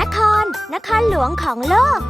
นคร นครหลวงของโลก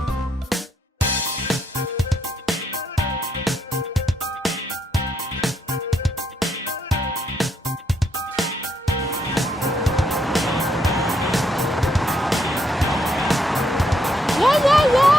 เย้เย้เย้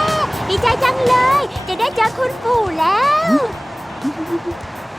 ดีใจจังเลย จะได้เจอคุณปู่แล้ว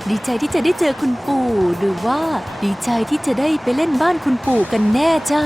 ดีใจที่จะได้เจอคุณปู่ หรือว่าดีใจที่จะได้ไปเล่นบ้านคุณปู่กันแน่จ๊ะ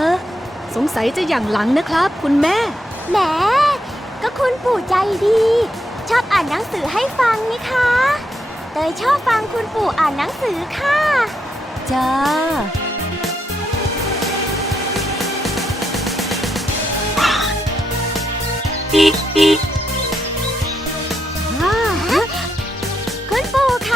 สงสัยจะอย่างหลังนะครับ คุณแม่ แหม ก็คุณปู่ใจดี ชอบอ่านหนังสือให้ฟังนี่คะเตยชอบฟังคุณปู่อ่านหนังสือค่ะ จ้า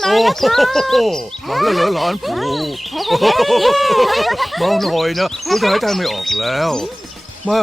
เต้ยเข้ามาโอ้แล้วโหมาแล้วเหรอหลานปู่เบาหน่อยนะกูจะหายใจไม่ออกแล้วมา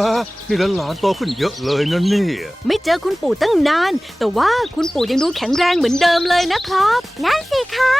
นี่หลานๆโตขึ้นเยอะเลยนะเนี่ยไม่เจอคุณปู่ตั้งนาน แต่ว่าคุณปู่ยังดูแข็งแรงเหมือนเดิมเลยนะครับ นั่นสิคะ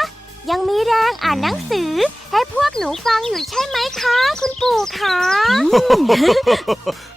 ยังมีแรงอ่านหนังสือ ให้พวกหนูฟังอยู่ใช่ไหมคะ คุณปู่คะ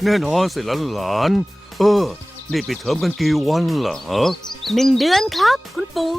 แน่นอนสิหลานๆเออ นี่ปิดเทอมกันกี่วันล่ะฮะหนึ่งเดือนครับ คุณปู่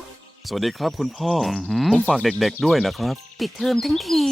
สวัสดีครับคุณพ่อออหือผมฝากเด็กๆด้วยนะครับ ปิดเทอมทั้งที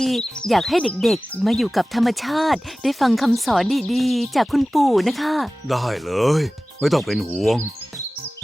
อยากให้เด็กๆ มาอยู่กับธรรมชาติ ได้ฟังคำสอนดีๆ จากคุณปู่นะคะ ได้เลย ไม่ต้องเป็นห่วง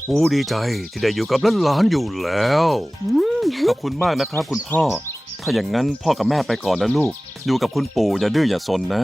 ปูดีใจที่ได้อยู่กับหลานๆอยู่แล้ว ขอบคุณมากนะครับคุณพ่อ ถ้าอย่างนั้นพ่อกับแม่ไปก่อนนะลูก อยู่กับคุณปู่อย่าดื้ออย่าซนนะ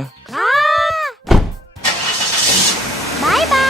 บายบา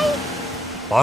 ยไป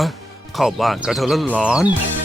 เข้าบ้านกันเถอะหลานโ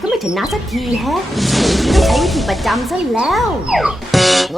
ก็ไม่ชนะสักทีแฮะต้องใช้วิธีประจำซะแล้ว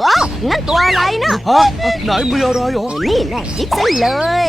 ว้าวนั่นตัวอะไรนะฮะไหนมีอะไรเหรอ นี่แน่จิกซะเลย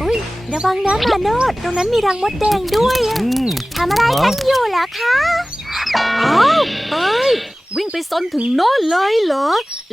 อุ้ยระวังนะมาโนดตรงนั้นมีรังมดแดงด้วยอะอืม ทำอะไรกันอยู่ล่ะคะอ้าวเอ้ยวิ่งไปซนถึงโน่นเลยเหรอ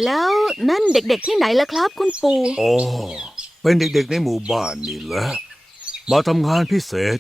แล้วนั่นเด็กๆที่ไหนล่ะครับ คุณปู่ๆโอ้เป็นเด็กๆในหมู่บ้านนี่แหละ มาทำงานพิเศษ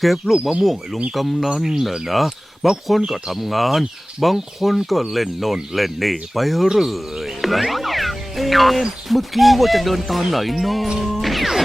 เก็บลูกมะม่วงให้ลุงกำนันน่ะนะ บางคนก็ทำงาน บางคนก็เล่นโน่นเล่นนี่ไปเรื่อยแหละเอ๊ะเมื่อกี้ว่าจะเดินตอนไหนเนาะ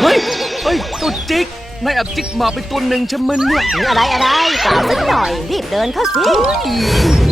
เฮ้ยเฮ้ยตัวจิกนายแอบจิกหมาไปตัวหนึ่งใช่ไหมเนี่ยอะไรอะไรกล่าวสักหน่อยรีบเดินเข้าสิ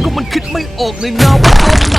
ก็มันคิดไม่ออกในนาว่าตัวไหน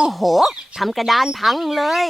โมโหทำกระดานพังเลย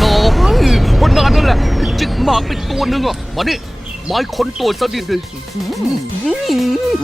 หน่อยวันนานนั่นแหละ จิกหมากไปตัวหนึ่งอะ มานี่ไม้คนตัวซะดิดิ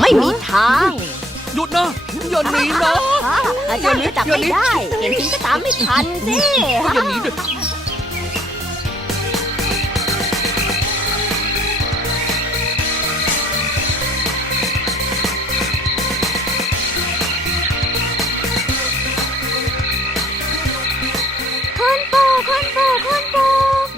ไม่มีทาง หยุดนะอย่าหนีนะอาจารย์ก็จับไม่ได้เห็นจริงก็ตามไม่ทันสิอย่าหนีดิ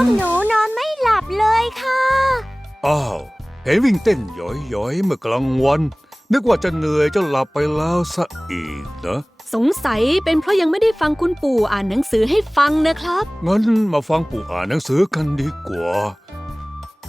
วกมหนูนอนไม่หลับเลยค่ะ อ้าว เห็นวิ่งเต้นหย้อยๆเมื่อกลางวัน นึกว่าจะเหนื่อยจะหลับไปแล้วซะอีกนะสงสัยเป็นเพราะยังไม่ได้ฟังคุณปู่อ่านหนังสือให้ฟังนะครับ งั้นมาฟังปู่อ่านหนังสือกันดีกว่า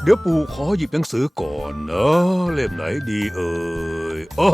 เดี๋ยวปู่ขอหยิบหนังสือก่อนนะ เล่มไหนดีเอ่ยอ๋อ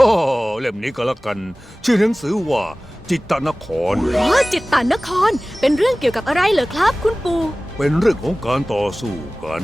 เล่มนี้ก็แล้วกัน ชื่อหนังสือว่า จิตตนคร อ๋อจิตตานคร เป็นเรื่องเกี่ยวกับอะไรเหรอครับ คุณปู่ เป็นเรื่องของการต่อสู้กัน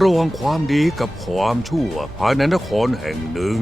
ระหว่างความดีกับความชั่วภายในนครแห่งหนึ่ง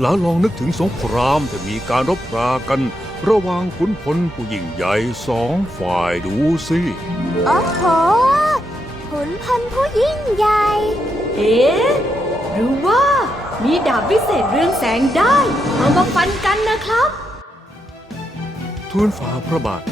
แล้วลองนึกถึงสงครามที่มีการรบรากัน ระหว่างขุนพลผู้ยิ่งใหญ่สองฝ่ายดูสิ โอ้โห ขุนพลผู้ยิ่งใหญ่ เอ๊ะหรือว่ามีดาบวิเศษเรืองแสงได้ เอามาฟันกันนะครับ ทูลฝ่าพระบาท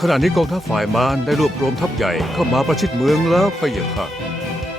ขณะนี้กองทัพฝ่ายมารได้รวบรวมทัพใหญ่เข้ามาประชิดเมืองแล้วพะเยะค่ะ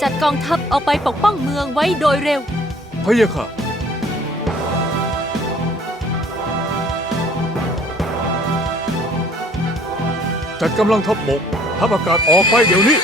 จัดกองทัพเอาไปปกป้องเมืองไว้โดยเร็ว พะเยะค่ะ จัดกำลังทัพบกทัพอากาศออกไปเดี๋ยวนี้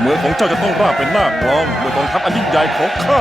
เมืองของเจ้าจะต้องราบเป็นหน้ากลองด้วยกองทัพอันยิ่งใหญ่ของข้า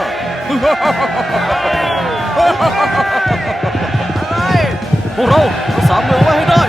พวกเรารักษาเมืองไว้ให้ได้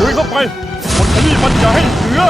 ลุยเข้าไปหมดขยี้มันอย่าให้เหลือ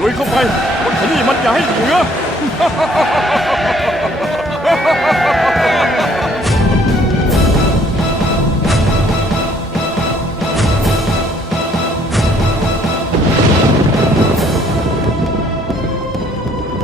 ลุยเข้าไป หมดขยี้มันอย่าให้เหลือ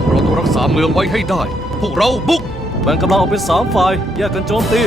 เราต้องรักษาเมืองไว้ให้ได้ พวกเราบุก แบ่งกำลังออกเป็นสามฝ่าย แยกกันโจมตี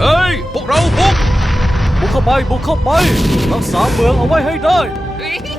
เฮ้ย พวกเราบุก บุกเข้าไป บุกเข้าไป รักษาเมืองเอาไว้ให้ได้ห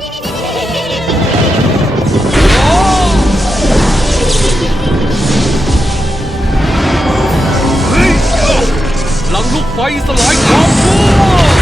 ลังลูกไฟสลายกองพว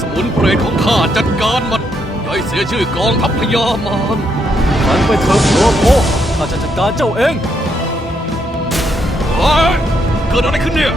สมุนเปรตของข้าจัดการมันย่อยเสียชื่อกองทัพพยามารมันไปเถอะโลโพข้าจะจัดการเจ้าเอง เฮ้ยเกิดอะไรขึ้นเนี่ย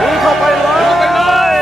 ลุยเข้าไปเลยเข้าไปเลย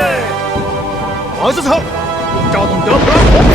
ขอซะเถอะเจ้าต้องเจอพระผม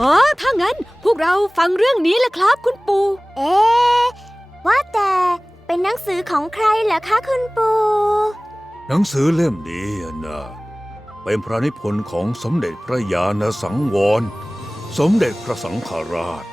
อ๋อ ถ้างั้นพวกเราฟังเรื่องนี้แหละครับคุณปู่ เอ๊ะ ว่าแต่เป็นหนังสือของใครเหรอคะคุณปู่ หนังสือเล่มนี้นะเป็นพระนิพนธ์ของสมเด็จพระญาณสังวร สมเด็จพระสังฆราช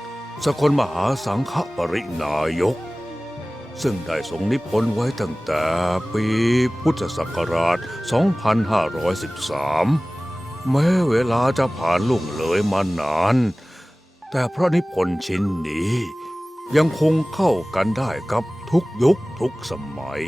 สกลมหาสังฆปรินายก ซึ่งได้ทรงนิพนธ์ไว้ตั้งแต่ปีพุทธศักราช 2513 แม้เวลาจะผ่านล่วงเลยมานาน แต่พระนิพนธ์ชิ้นนี้ ยังคงเข้ากันได้กับทุกยุคทุกสมัย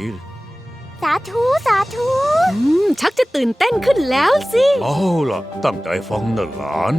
สาธุ สาธุอืม ชักจะตื่นเต้นขึ้นแล้วสิ เอาล่ะ ตั้งใจฟังนะหลาน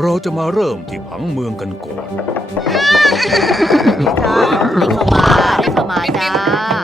เราจะมาเริ่มที่ผังเมืองกันก่อนได้เข้ามาได้เข้ามาจ้า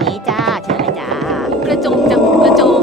นี้จ้าเชิญเลยจ้ากระจงจังกระจง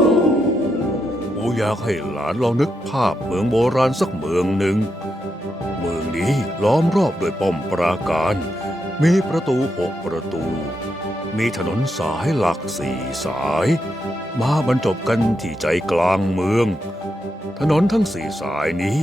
กูอยากให้หลานลองนึกภาพเมืองโบราณสักเมืองหนึ่ง เมืองนี้ล้อมรอบด้วยป้อมปราการ มีประตูหกประตู มีถนนสายหลักสี่สาย มาบรรจบกันที่ใจกลางเมือง ถนนทั้งสี่สายนี้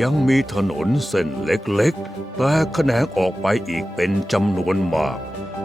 ยังมีถนนเส้นเล็กๆ แต่แขนงออกไปอีกเป็นจำนวนมาก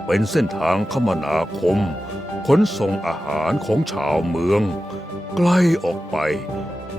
เป็นเส้นทางคมนาคม ขนส่งอาหารของชาวเมือง ใกล้ออกไป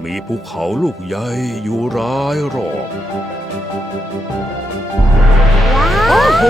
มีภูเขาลูกใหญ่อยู่รายรอบ โอ้โห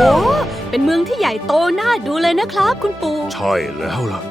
เป็นเมืองที่ใหญ่โตน่าดูเลยนะครับ คุณปู่ ใช่แล้วล่ะ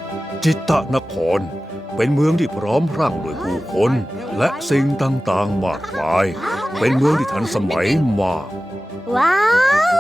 จิตตนคร เป็นเมืองที่พร้อมพรั่งด้วยผู้คน และสิ่งต่างๆมากมาย เป็นเมืองที่ทันสมัยมาก ว้า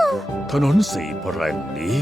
ว ถนนสี่แพร่งนี้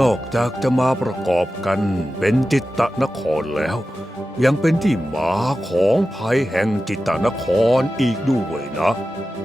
นอกจากจะมาประกอบกันเป็นจิตตนครแล้ว ยังเป็นที่มาของภัยแห่งจิตตนครอีกด้วยนะ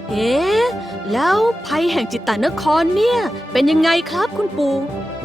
เอ๊ะ แล้วภัยแห่งจิตตานครเนี่ยเป็นยังไงครับคุณปู่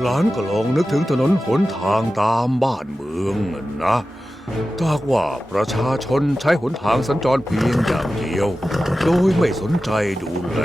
หลานก็ลองนึกถึงถนนหนทางตามบ้านเมืองนะนะถ้าหากว่าประชาชนใช้หนทางสัญจรเพียงอย่างเดียว โดยไม่สนใจดูแล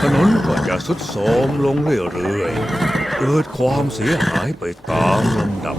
ถนนก็จะสุดโทรมลงเรื่อยๆเกิดความเสียหายไปตามลำดับ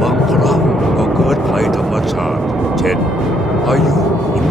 บางครั้งก็เกิดภัยธรรมชาติ เช่นพายุหมุน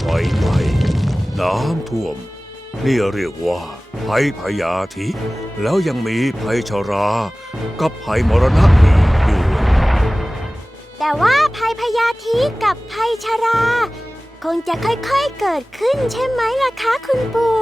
ไฟไหม้น้ำท่วม นี่เรียกว่าภัยพยาธิ แล้วยังมีภัยชรา กับภัยมรณะอีกด้วยแต่ว่าภัยพยาธิกับภัยชรา คงจะค่อยๆเกิดขึ้นใช่ไหมล่ะคะคุณปู่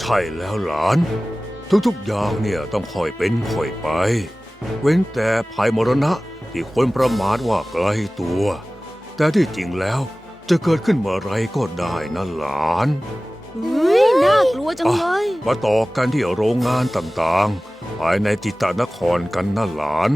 ใช่แล้วหลาน ทุกๆอย่างเนี่ยต้องค่อยเป็นค่อยไป เว้นแต่ภัยมรณะที่คนประมาทว่าไกลตัว แต่ที่จริงแล้วจะเกิดขึ้นเมื่อไรก็ได้นะหลาน เฮ้ยน่ากลัวจังเลย มาต่อกันที่โรงงานต่างๆ ภายในจิตตนครกันนะหลาน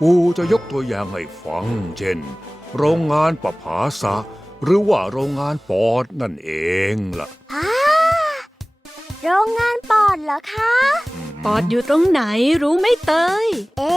ปูจะยกตัวอย่างให้ฟัง เช่น โรงงานประภาสะหรือว่าโรงงานปอดนั่นเองล่ะอ่าโรงงานปอดเหรอคะ ปอดอยู่ตรงไหนรู้ไหมเตย เอ๊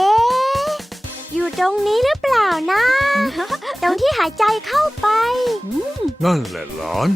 ะอยู่ตรงนี้หรือเปล่านะ ตรงที่หายใจเข้าไป นั่นแหละหลาน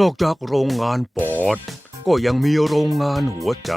นอกจากโรงงานปอด ก็ยังมีโรงงานหัวใจ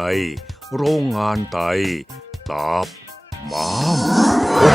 โรงงานไตตับม้ามโอ้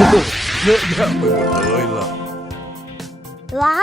เยอะแยะไปหมดเลยล่ะ ว้า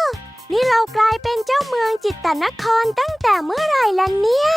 ว นี่เรากลายเป็นเจ้าเมืองจิตตนครตั้งแต่เมื่อไหร่ล่ะเนี่ย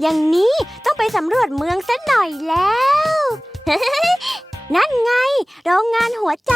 อย่างนี้ต้องไปสำรวจเมืองสักหน่อยแล้ว นั่นไง โรงงานหัวใจ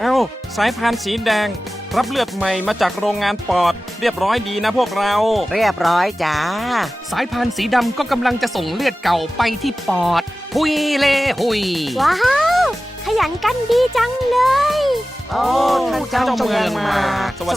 เอ้า สายพานสีแดง รับเลือดใหม่มาจากโรงงานปอด เรียบร้อยดีนะพวกเรา เรียบร้อยจ้า สายพานสีดำก็กำลังจะส่งเลือดเก่าไปที่ปอด หุยเลหุย ว้าว ขยันกันดีจังเลย โอ้ท่านเจ้าเมืองมา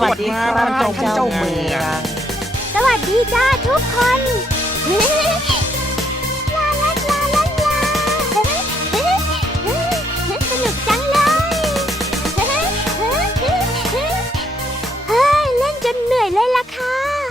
สวัสดีครับท่านเจ้าท่านเจ้าเมืเมืององ สวัสดีจ้าทุกคน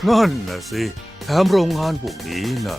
นั่นนะสิแถมโรงงานพวกนี้นะ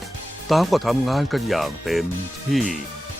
ต่างก็ทำงานกันอย่างเต็มที่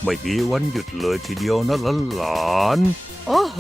ไม่มีวันหยุดเลยทีเดียวนะหลานๆโอ้โห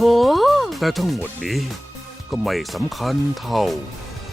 แต่ทั้งหมดนี้ก็ไม่สำคัญเท่า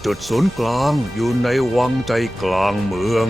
จุดศูนย์กลางอยู่ในวังใจกลางเมือง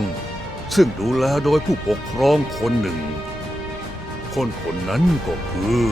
ซึ่งดูแลโดยผู้ปกครองคนหนึ่ง คนคนนั้นก็คือ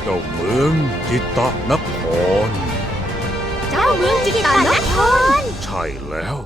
เจ้าเมืองจิตตนคร เจ้าเมืองจิตตานคร ใช่แล้ว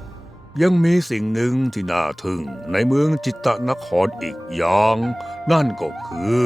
ยังมีสิ่งหนึ่งที่น่าทึ่งในเมืองจิตตนครอีกอย่าง นั่นก็คือ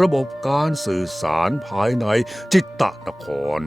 ระบบการสื่อสารภายในจิตตนคร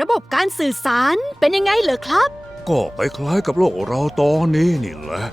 ระบบการสื่อสารเป็นยังไงเหรอครับ ก็คล้ายๆกับโลกเราตอนนี้นี่แหละ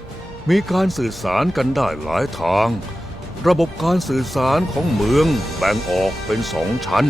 มีการสื่อสารกันได้หลายทาง ระบบการสื่อสารของเมืองแบ่งออกเป็นสองชั้น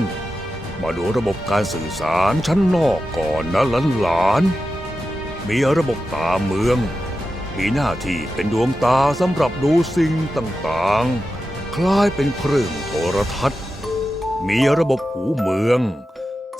มาดูระบบการสื่อสารชั้นนอกก่อนนะหลานๆ มีระบบตาเมือง มีหน้าที่เป็นดวงตาสำหรับดูสิ่งต่างๆ คล้ายเป็นเครื่องโทรทัศน์ มีระบบหูเมือง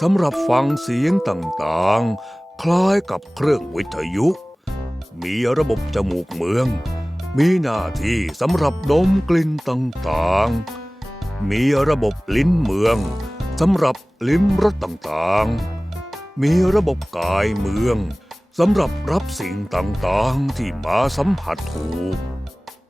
สำหรับฟังเสียงต่างๆ คล้ายกับเครื่องวิทยุ มีระบบจมูกเมือง มีหน้าที่สำหรับดมกลิ่นต่างๆ มีระบบลิ้นเมืองสำหรับ ลิ้มรสต่างๆ มีระบบกายเมืองสำหรับรับสิ่งต่างๆ ที่มาสัมผัสถูก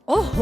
โอ้โห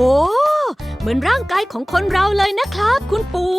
เหมือนร่างกายของคนเราเลยนะครับ คุณปู่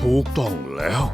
ถูกต้องแล้ว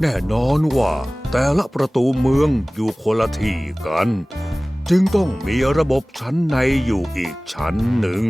แน่นอนว่าแต่ละประตูเมืองอยู่คนละที่กัน จึงต้องมีระบบชั้นในอยู่อีกชั้นหนึ่ง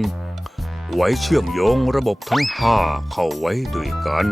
ไว้เชื่อมโยงระบบทั้งห้าเข้าไว้ด้วยกัน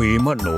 มีมโน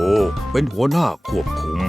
เป็นหัวหน้าควบคุม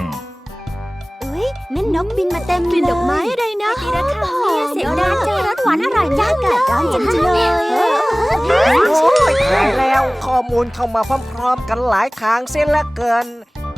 อุ้ยนั่นนกบินมาเต็มกลิ่นดอกไม้เลยอะไรนะตีระฆังเนี่ยเสียงดังจังรสหวานอร่อยจังกัดร้อนจังเลยโอ้ยตายแล้วข้อมูลเข้ามาพร้อมๆกันหลายทางเสียเหละเกิน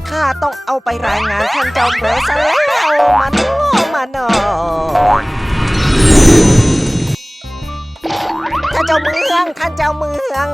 ข้าต้องเอาไปรายงานท่านเจ้าเมืองซะแล้วมาโนมาโนท่านเจ้าเมือง ท่านเจ้าเมือง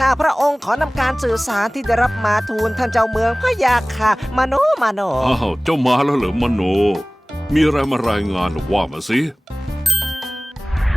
ข้าพระองค์ขอนำการสื่อสารที่ได้รับมาทูลท่านเจ้าเมืองพระยาค่ะมาโนมาโน อ้าวเจ้ามาแล้วเหรอมโน มีอะไรมารายงานว่ามาสิ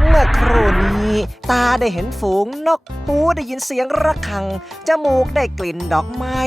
เมื่อครู่นี้ ตาได้เห็นฝูงนกหูได้ยินเสียงระฆัง จมูกได้กลิ่นดอกไม้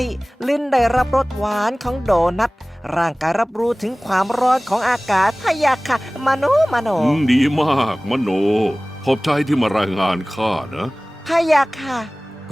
ลิ้นได้รับรสหวานของโดนัท ร่างกายรับรู้ถึงความร้อนของอากาศพะยาค่ะมาโนมาโนอืมดีมากมโน ขอบใจที่มารายงานข้านะ พะยาค่ะ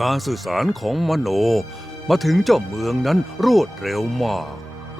การสื่อสารของมโน มาถึงเจ้าเมืองนั้นรวดเร็วมา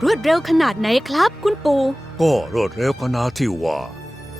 ก รวดเร็วขนาดไหนครับ คุณปู่ก็รวดเร็วขนาดที่ว่า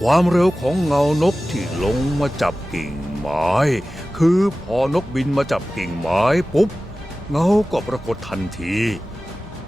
ความเร็วของเงานกที่ลงมาจับกิ่งไม้ คือพอนกบินมาจับกิ่งไม้ปุ๊บ เงาก็ปรากฏทันที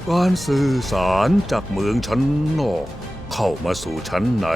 การสื่อสารจากเมืองชั้นนอก เข้ามาสู่ชั้นใน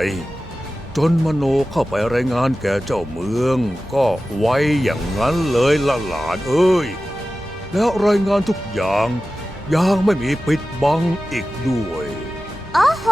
จนมโนเข้าไปรายงานแก่เจ้าเมือง ก็ไวอย่างนั้นเลยละหลานเอ้ย แล้วรายงานทุกอย่างยังไม่มีปิดบังอีกด้วยโอ้โห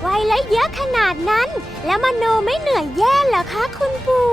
ไวและเยอะขนาดนั้น แล้วมโนไม่เหนื่อยแย่เหรอคะคุณปู่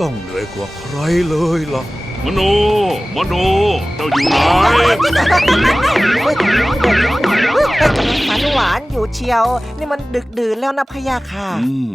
ต้องเหนื่อยกว่าใครเลยล่ะ มโนมโนเจ้าอยู่ไหนฝันหวานอยู่เชียว นี่มันดึกดื่นแล้วนะพะยาค่ะ อืม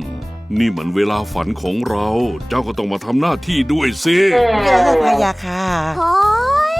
นี่เหมันเวลาฝันของเรา เจ้าก็ต้องมาทำหน้าที่ด้วยสิเยอพะยาค่ะ โอ้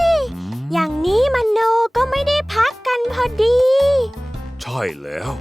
ยอย่างนี้มโนก็ไม่ได้พักกันพอดี ใช่แล้ว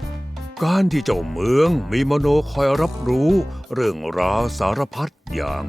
การที่เจ้าเมืองมีมโนคอยรับรู้ เรื่องราวสารพัดอย่าง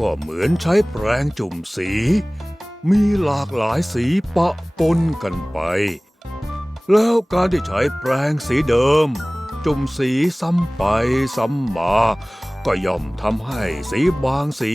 ก็เหมือนใช้แปรงจุ่มสี มีหลากหลายสีปะปนกันไป แล้วการที่ใช้แปรงสีเดิม จุ่มสีซ้ำไปซ้ำมา ก็ย่อมทำให้สีบางสี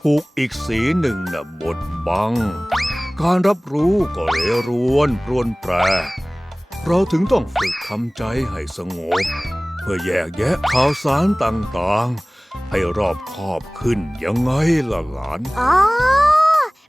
ถูกอีกสีหนึ่งน่ะบดบัง การรับรู้ก็เลรวนรวนแปร เราถึงต้องฝึกทำใจให้สงบ เพื่อแยกแยะข่าวสารต่างๆ ให้รอบคอบขึ้นยังไงล่ะหลาน อ๋อ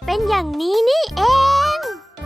เป็นอย่างนี้นี่เอง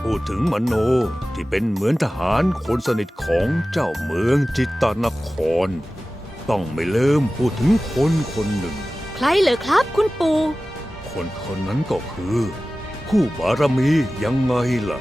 พูดถึงมโนที่เป็นเหมือนทหารคนสนิทของเจ้าเมืองจิตตนคร ต้องไม่ลืมพูดถึงคนคนหนึ่ง ใครเหรอครับคุณปู่ คนคนนั้นก็คือ คู่บารมียังไงล่ะ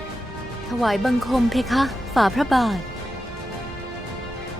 ถวายบังคมเพคะ ฝ่าพระบาท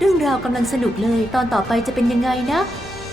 รื่องราวกำลังสนุกเลย ตอนต่อไปจะเป็นยังไงนะ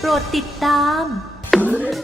โปรดติดตาม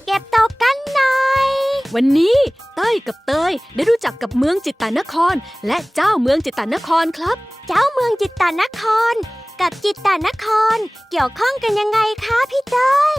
เก็บตกกันหน่อย วันนี้เต้ยกับเตยได้รู้จักกับเมืองจิตตานคร และเจ้าเมืองจิตตานครครับ เจ้าเมืองจิตตานคร กับจิตตานคร เกี่ยวข้องกันยังไงคะพี่เต้ย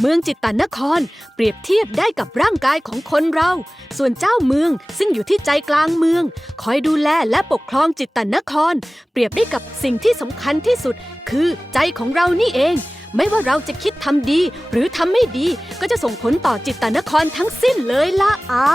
เมืองจิตตานคร เปรียบเทียบได้กับร่างกายของคนเรา ส่วนเจ้าเมืองซึ่งอยู่ที่ใจกลางเมือง คอยดูแลและปกครองจิตตานคร เปรียบได้กับสิ่งที่สำคัญที่สุด คือใจของเรานี่เอง ไม่ว่าเราจะคิดทำดี หรือทำไม่ดี ก็จะส่งผลต่อจิตตานครทั้งสิ้นเลยละอ๋อ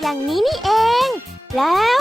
อย่างนี้นี่เอง แล้ว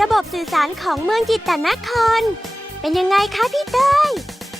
ระบบสื่อสารของเมืองจิตตนคร เป็นยังไงคะพี่เต้ย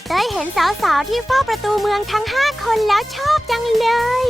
เต้ยเห็นสาวๆที่เฝ้าประตูเมืองทั้งห้าคนแล้วชอบจังเลย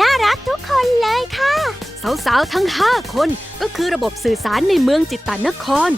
น่ารักทุกคนเลยค่ะ สาวๆทั้ง 5 คนก็คือระบบสื่อสารในเมืองจิตตานคร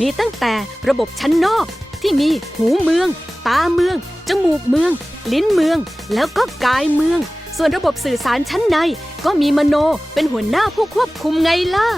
มีตั้งแต่ระบบชั้นนอกที่มีหูเมือง ตาเมือง จมูกเมือง ลิ้นเมือง แล้วก็กายเมือง ส่วนระบบสื่อสารชั้นใน ก็มีมโนเป็นหัวหน้าผู้ควบคุมไงล่ะ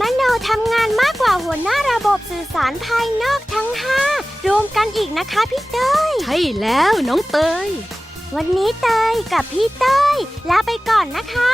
มโนทำงานมากกว่าหัวหน้าระบบสื่อสารภายนอกทั้งห้ารวมกันอีกนะคะพี่เต้ย ใช่แล้วน้องเตย วันนี้เตยกับพี่เต้ยลาไปก่อนนะคะ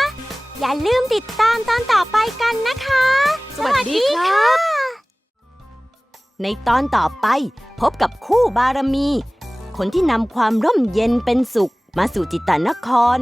อย่าลืมติดตามตอนต่อไปกันนะคะ สวัสดีครับ ในตอนต่อไปพบกับคู่บารมี คนที่นำความร่มเย็นเป็นสุข มาสู่จิตตนคร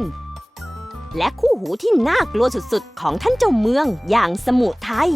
และคู่หูที่น่ากลัวสุดๆ ของท่านเจ้าเมืองอย่างสมุไทย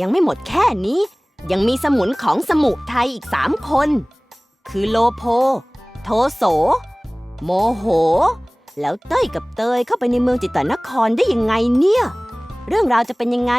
ยังไม่หมดแค่นี้ ยังมีสมุนของสมุไทยอีกสามคน คือโลโพ โทโส โมโห แล้วเต้ยกับเตยเข้าไปในเมืองจิตตนครได้ยังไงเนี่ย เรื่องราวจะเป็นยังไง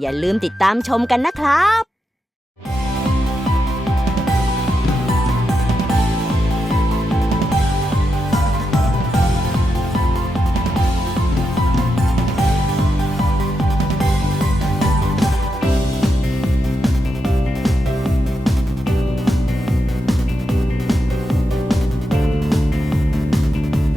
อย่าลืมติดตามชมกันนะครับ